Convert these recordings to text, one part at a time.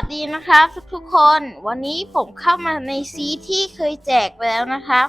วัสดีนะครับ ทุกๆคน วันนี้ผมเข้ามาในซีที่เคยแจกไปแล้วนะครับ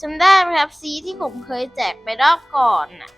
จำได้ไหมครับซีที่ผมเคยแจกไปรอบก่อนน่ะ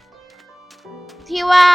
ที่ว่า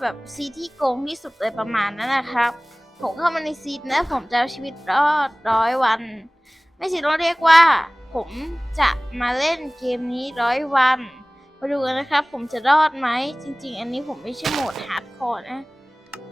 แบบซีที่โกงที่สุดเลยประมาณนั้นนะครับ ผมเข้ามาในซีแล้วผมจะเอาชีวิตรอดร้อยวัน ไม่สิต้องเรียกว่า ผมจะมาเล่นเกมนี้ร้อยวันมาดูกันนะครับ ผมจะรอดไหมจริง ๆ อันนี้ผมไม่ใช่โหมดฮาร์ดคอร์นะ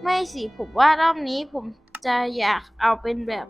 ไม่สิผมว่ารอบนี้ผม จะอยากเอาเป็นแบบ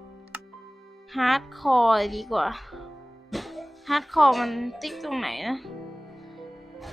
ฮาร์ดคอร์ดีกว่าฮาร์ดคอร์มันติ๊กตรงไหนนะ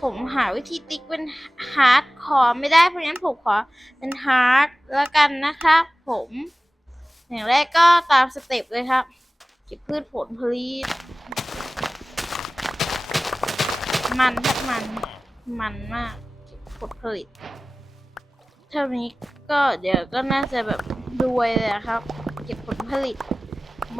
ผมหาวิธีติ๊กเป็นฮาร์ดคอร์ไม่ได้เพราะงั้นผมขอเป็นฮาร์ดแล้วกันนะครับผม อย่างแรกก็ตามสเต็ปเลยครับ เก็บพืชผลผลิตมันครับมันมันมากผลผลิต เท่านี้ก็เดี๋ยวก็น่าจะแบบ รวยเลยครับ เก็บผลผลิต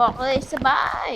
บอกเลยสบาย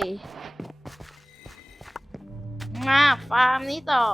มาฟาร์มนี้ต่อ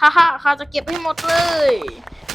ฮ่าฮ่าเขาจะเก็บให้หมดเลย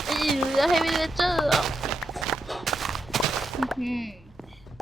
ไม่เหลือให้วิลเลเจอร์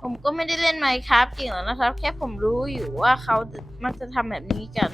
ผมก็ไม่ได้เล่นไมค์ครับเก่งหรอกนะครับ แค่ผมรู้อยู่ว่าเขามักจะทำแบบนี้กัน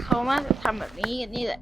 เขามักจะทำแบบนี้กันนี่แหละ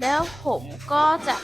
แล้วผมก็จะ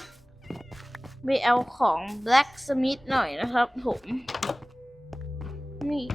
ไปเอาของ Blacksmith หน่อยนะครับผม นี่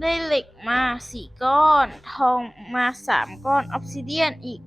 ได้เหล็กมาสี่ก้อน ทองมาสามก้อนออ s ซิเดียนอีก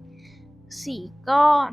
สี่ก้อน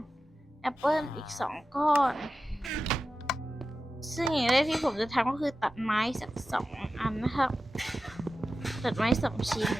แอปเปิลอีกสองก้อน ซึ่งอย่างแรกที่ผมจะทำก็คือตัดไม้สักสองอันนะครับ ตัดไม้สองชิ้น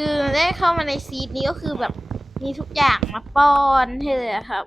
คือได้เข้ามาในซีดนี้ก็คือแบบมีทุกอย่างมาป้อนให้เลยครับ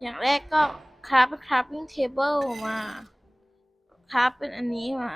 อย่างแรกก็คราฟคราฟปิ้งเทเบิลมาคราฟเป็นอันนี้มา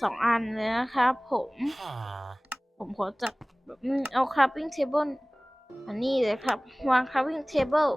สองอันเลยนะครับผม ผมขอจัดแบบเอาคราฟปิ้งเทเบิลอันนี้เลยครับ วางคราฟปิ้งเทเบิล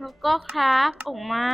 แล้วก็คราฟออกมา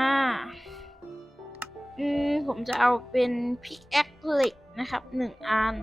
อืมผมจะเอาเป็นพิกแอคเหล็กนะครับหนึ่งอัน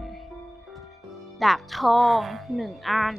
ดาบทองหนึ่งอัน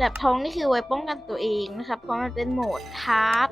ดาบทองนี่คือไว้ป้องกันตัวเองนะครับ เพราะมันเป็นโหมดฮาร์ด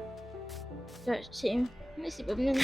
เดี๋ยวเชมไม่สิแป๊บนึง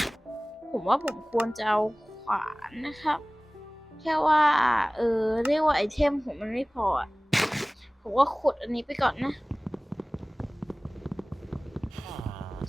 ผมว่าผมควรจะเอาขวานนะครับ แค่ว่า เออ เรียกว่าไอเทมผมมันไม่พอ ผมว่าขุดอันนี้ไปก่อนนะ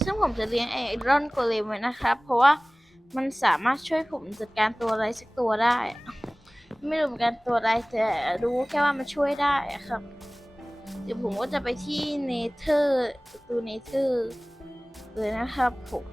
ซึ่งผมจะเลี้ยงไอรอนโกเลมไว้นะครับ เพราะว่ามันสามารถช่วยผมจัดการตัวอะไรสักตัวได้ ไม่รู้เหมือนกันตัวอะไรแต่รู้แค่ว่ามันช่วยได้อะครับ เดี๋ยวผมก็จะไปที่เนเธอร์ประตูเนเธอร์เลยนะครับผม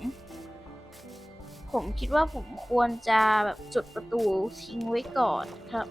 ผมคิดว่าผมควรจะแบบจุดประตูทิ้งไว้ก่อนครับ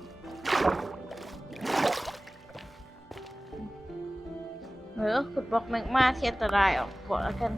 เออขุดบล็อกแมกมาที่อันตรายออกก่อนแล้วกัน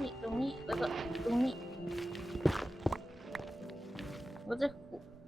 นี่ตรงนี้แล้วก็ตรงนี้ก็จะ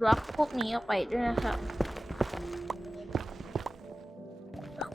บล็อกพวกนี้ออกไปด้วยนะครับ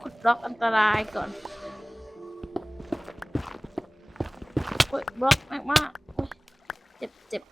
ขุดบล็อกอันตรายก่อนโอ้ยบล็อกมากมากโอ้ยเจ็บเจ็บ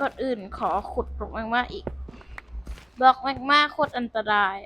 ก่อนอื่นขอขุดบล็อกมากมากอีก บล็อกมากมากโคตรอันตราย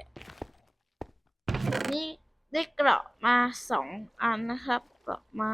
นี่ได้เกราะมาสองอันนะครับเกราะม้า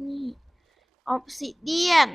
นี่ออ s ซิเดียน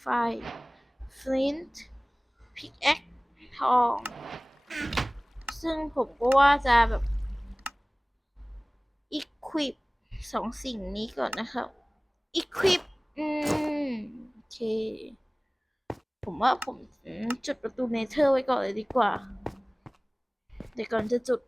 ไฟ ฟลินต์พิกแอคทอง ซึ่งผมก็ว่าจะแบบ equip สองสิ่งนี้ก่อนนะครับ equip อืม โอเค ผมว่าผมจุดประตูเนเธอร์ไว้ก่อนเลยดีกว่า เดี๋ยวก่อนจะจุด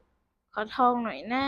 ขอทองหน่อยนะ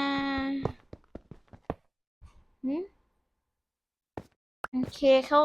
หืมโอเคเข้า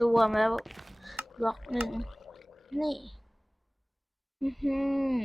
ตัวมาแล้ว บล็อกหนึ่งนี่อือหือ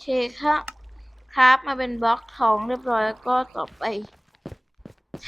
เคครับครับมาเป็นบล็อกทองเรียบร้อยแล้วก็ต่อไป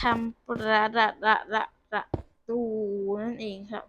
ทำประดับระระระตูนั่นเองครับ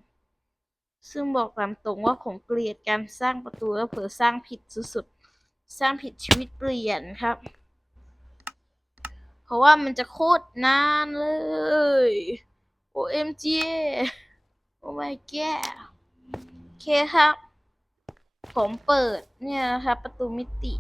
ซึ่งบอกตามตรงว่าผมเกลียดการสร้างประตูแล้วเผลอสร้างผิดสุดๆสร้างผิดชีวิตเปลี่ยนครับ เพราะว่ามันจะโคตรนานเลย OMG โอ้ my god โอเคครับ ผมเปิดเนี่ยนะครับ ประตูมิติ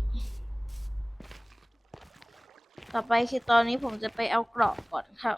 ต่อไปคือตอนนี้ผมจะไปเอาเกราะก่อนครับ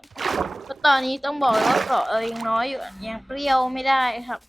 เพราะตอนนี้ต้องบอกเลยว่าเกราะเรายังน้อยอยู่ยังเปรี้ยวไม่ได้ครับ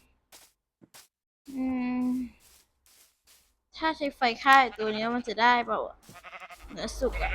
อืม ถ้าใช้ไฟค่ายตัวนี้มันจะได้เปล่าเนื้อสุกอะ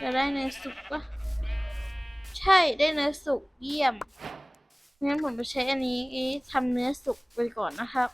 จะได้เนื้อสุกปะ ใช่ได้เนื้อสุกเยี่ยม งั้นผมจะใช้อันนี้ทำเนื้อสุกไปก่อนนะครับ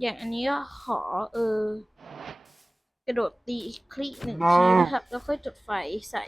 อย่างอันนี้ก็ขอเออ กระโดดตีคลิกหนึ่งทีนะครับ แล้วค่อยจุดไฟใส่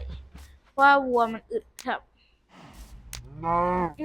ว่าวัวมันอึดครับ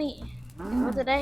นี่ก็จะได้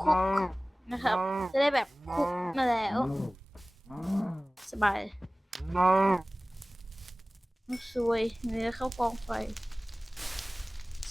คุกนะครับ จะได้แบบคุกมาแล้ว สบาย สวยเนื้อเข้ากองไฟ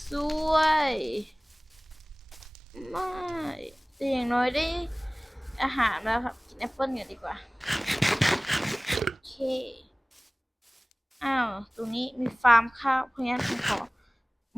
สวยไม่แต่อย่างน้อยได้อาหารแล้วครับ กินแอปเปิ้ลกันดีกว่า โอเค อ้าว ตรงนี้มีฟาร์มข้าวเพราะงั้นผมขอ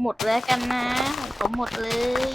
หมดแล้วกันนะผมขอหมดเลย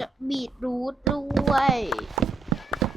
จะบีดรูทด้วย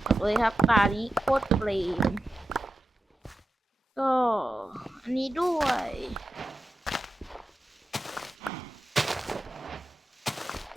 บอกเลยครับตานี้โคตรเปรม ก็อันนี้ด้วย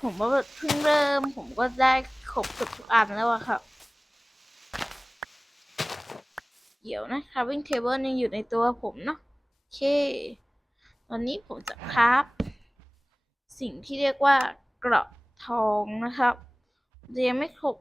ผมว่าเพิ่งเริ่ม ผมก็ได้ครบเกือบทุกอันแล้วอะครับ เดี๋ยวนะ carving table ยังอยู่ในตัวผมเนาะโอเคตอนนี้ผมจะคราฟสิ่งที่เรียกว่าเกราะทองนะครับจะยังไม่ครบ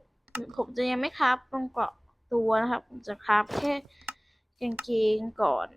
ผมจะยังไม่คราฟตรงเกราะตัวนะครับ ผมจะคราฟแค่ กางเกงก่อน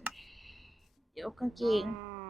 เดี๋ยวกางเกง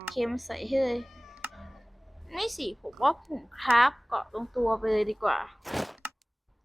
เคมใส่ให้เลยไม่สิผมว่าผมคราฟเกาะตรงตัวไปเลยดีกว่า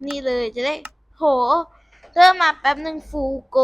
นี่เลยจะได้ โหเริ่มมาแป๊บหนึ่งฟูโก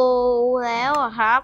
แล้วอะครับ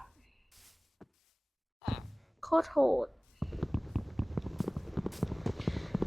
โคตรโหด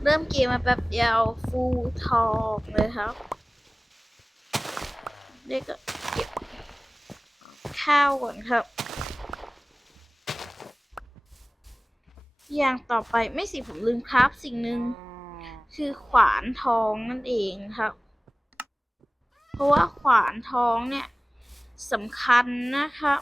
เริ่มเกมมาแป๊บเดียวฟูทองเลยครับเด็กก็เก็บ ข้าวก่อนครับ อย่างต่อไปไม่สิผมลืมคราฟสิ่งหนึ่งคือขวานทองนั่นเองครับ เพราะว่าขวานทองเนี่ยสำคัญนะครับ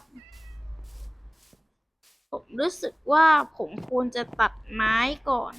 ผมรู้สึกว่าผมควรจะตัดไม้ก่อน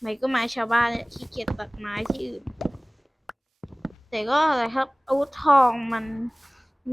ไม่ก็ไม้ชาวบ้านเนี่ยขี้เกียจตัดไม้ที่อื่น แต่ก็อะไรครับอาวุธทองมัน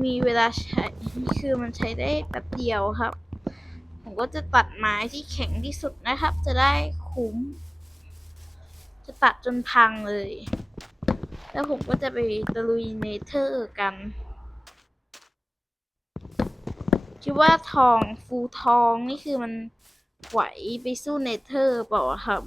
มีเวลาใช้คือมันใช้ได้แป๊บเดียวครับ ผมก็จะตัดไม้ที่แข็งที่สุดนะครับ จะได้คุ้ม จะตัดจนพังเลย แล้วผมก็จะไปตะลุยเนเธอร์กันคิดว่าทองฟูทองนี่คือมันไหวไปสู้เนเธอร์เปล่าครับ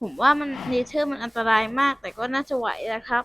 ผมว่ามันเนเธอร์มันอันตรายมากแต่ก็น่าจะไหวนะครับ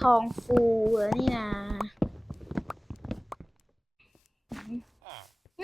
ทองฟูแล้วนี่นะ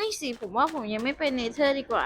ไม่สิผมว่าผมยังไม่ไปเนเธอร์ดีกว่า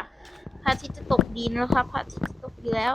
พระอาทิตย์จะตกดินแล้วครับพระอาทิตย์จะตกดินแล้ว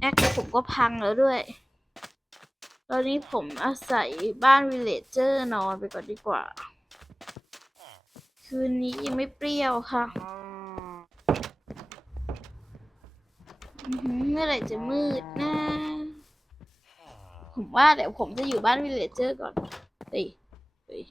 แอคผมก็พังแล้วด้วย ตอนนี้ผมอาศัยบ้านวิลเลจเจอร์นอนไปก่อนดีกว่า คืนนี้ยังไม่เปรี้ยวค่ะเมื่อไหร่จะมืดนะ ผมว่าเดี๋ยวผมจะอยู่บ้านวิลเลจเจอร์ก่อนเฮ้ยเฮ้ย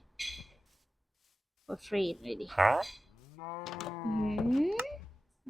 กดฟรีดเลยดิ Huh? อืม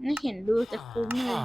ไม่เห็นดูจะคุ้มเลย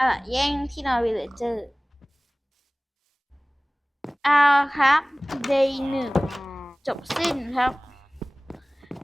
อะแย่งที่นอนวิลเลเจอร์เอาครับ day หนึ่งจบสิ้นครับ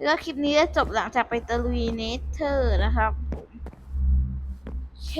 แล้วคลิปนี้จะจบหลังจากไปตะลุยเนเธอร์นะครับผมโอเค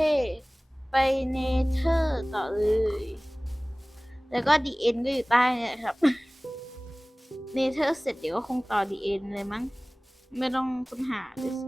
ไปเนเธอร์ต่อเลย แล้วก็ดีเอ็นก็อยู่ใต้เนี่ยครับ เนเธอร์เสร็จเดี๋ยวก็คงต่อดีเอ็นเลยมั้ง ไม่ต้องค้นหาเลยสิ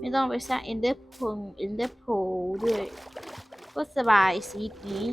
ไม่ต้องไปสร้างเอนเดอร์พงเอนเดอร์โพด้วย ก็สบายซีนี้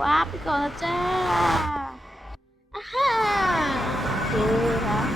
ว้าไปก่อนนะจ้าอาฮ่าโอเครับ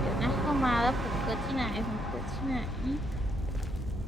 เดี๋ยวนะเข้ามาแล้วผมเกิดที่ไหนผมเกิดที่ไหน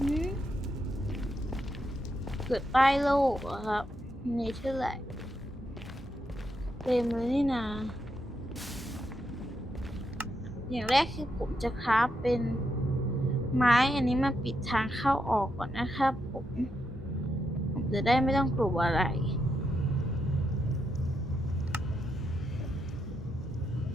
หืม เกิดใต้โลกอะครับเนเธอร์แลนด์เต็มเลยนี่นาอย่างแรกคือผมจะคราฟเป็นไม้อันนี้มาปิดทางเข้าออกก่อนนะครับผม ผมจะได้ไม่ต้องกลัวอะไร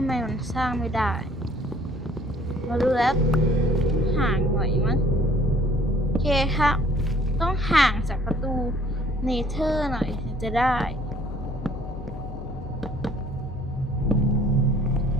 ทำไมมันสร้างไม่ได้ มาดูแล้วห่างหน่อยมั้งโอเคครับ ต้องห่างจากประตูเนเธอร์หน่อยถึงจะได้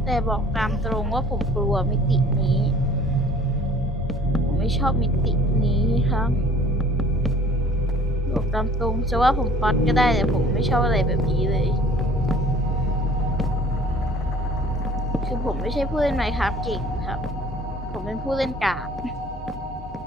แต่บอกตามตรงว่าผมกลัวมิตินี้ ผมไม่ชอบมิตินี้ครับบอกตามตรงจะว่าผมป๊อตก็ได้แต่ผมไม่ชอบอะไรแบบนี้เลย คือผมไม่ใช่ผู้เล่นไมค์ครับเก่งครับ ผมเป็นผู้เล่นกาก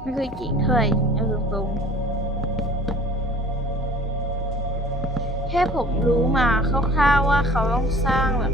ไม่เคยเก่งเท่าไหร่เอาตรงๆแค่ผมรู้มาคร่าวๆว่าเขาต้องสร้างแบบ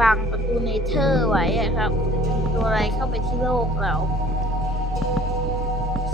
บังประตูเนเธอร์ไว้อะครับตัวอะไรเข้าไปที่โลกเรา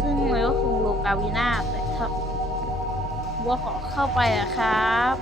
ซึ่งมันก็คงโลกาวินาศเลยครับว่าขอเข้าไปอะครับ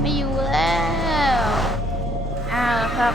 ไม่อยู่แล้ว ครับ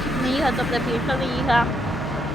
คลิปนี้ขอจบแต่เพียงเท่านี้ครับ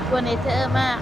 กลัวเนเธอร์มาก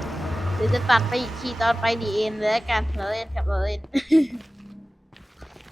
เดี๋ยวจะตัดไปอีกทีตอนไปดีเอ็นเลยละกันเราเล่นกับเราเล่น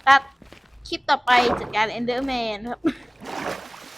ตัดคลิปต่อไปจัดการเอนเดอร์แมนครับ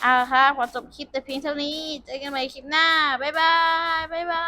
เอาละครับขอจบคลิปแต่เพียงเท่านี้ เจอกันใหม่คลิปหน้า บ๊ายบาย บ๊ายบา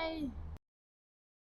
ย